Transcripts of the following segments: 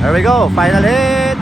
There we go, final hit.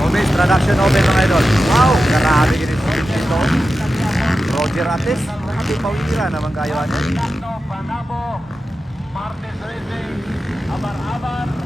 Nobis production oven mga idol. Wow, grabe gini ito. Roger Atis, nakati pawira naman kayo ano. Panabo, Martes Racing, Abar-Abar,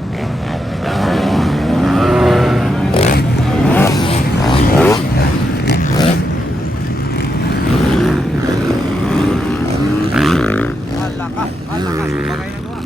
Hala ka, hala ka, bagay na gawa.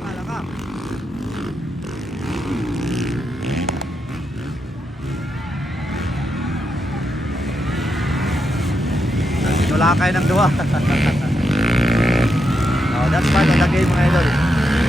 Hala ka. Nulakay ng duwa. oh, that's part of the game mga idol.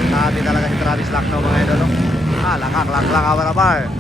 Sabi talaga si Travis Lakno mga idol. Oh. Ah, lakak, laklak, awarabar.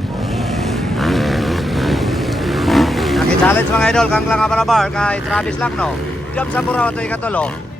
Naki-challenge mga idol, kang lang awarabar kay Travis Lakno. Jump sa buraw ito ikatulo.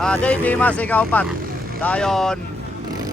Ah, Dave Dimas, ikaw pat. Dayon,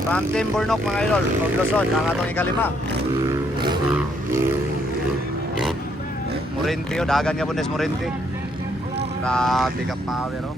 from Team Burnok mga idol, o Luzon, ang atong ikalima. Morinti, o, dagan nga bundes Morinti. Grabe ka power, oh.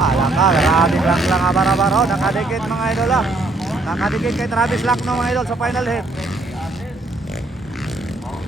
Ala ka, grabe lang lang abar-abar, oh. Nakadikit mga idol, ah. Nakadikit kay Travis Lakno mga idol sa final hit. Oh,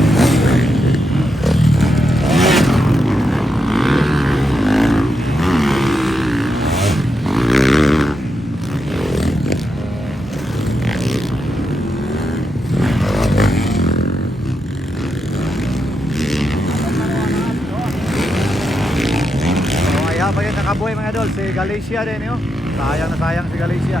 kaya pa yun nakabuhay mga idol, si Galicia din yun. Sayang na sayang si Galicia.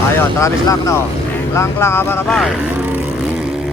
Ayun, Travis lang no. Lang lang abar-abar.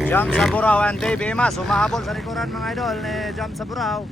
Jump sa Burao and Dave Imas. Umahabol sa likuran mga idol ni Jump sa Burao.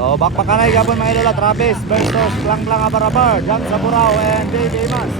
So, bakbakanay gabon mga idol, ah. Travis versus Lang Lang Abarabar, Jump sa Burao and Dave Imas.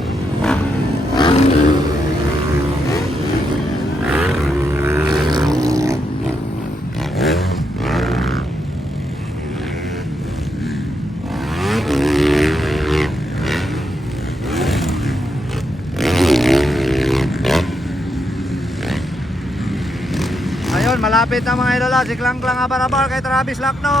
Ayun, malapit na mga idol, ah. si Klang Klang Abarabar kay Travis Lakno.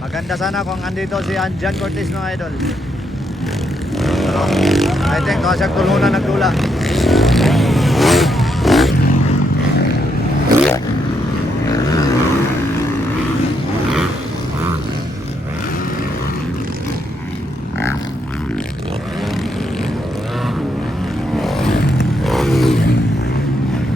Maganda sana kung andito si Anjan Cortez mga idol. I think kasi tulunan nagdula.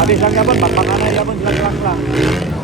Habis lang gabon, pagpakanay gabon sila lang lang.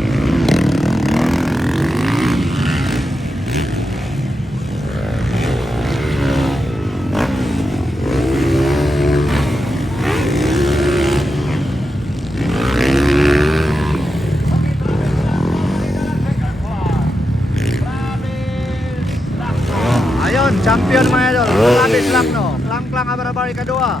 Barabar ikadua.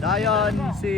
Dayon si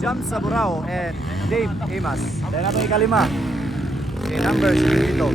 Jam Saburao and Dave Imas. Dahil natin ikalima. Si number si dito.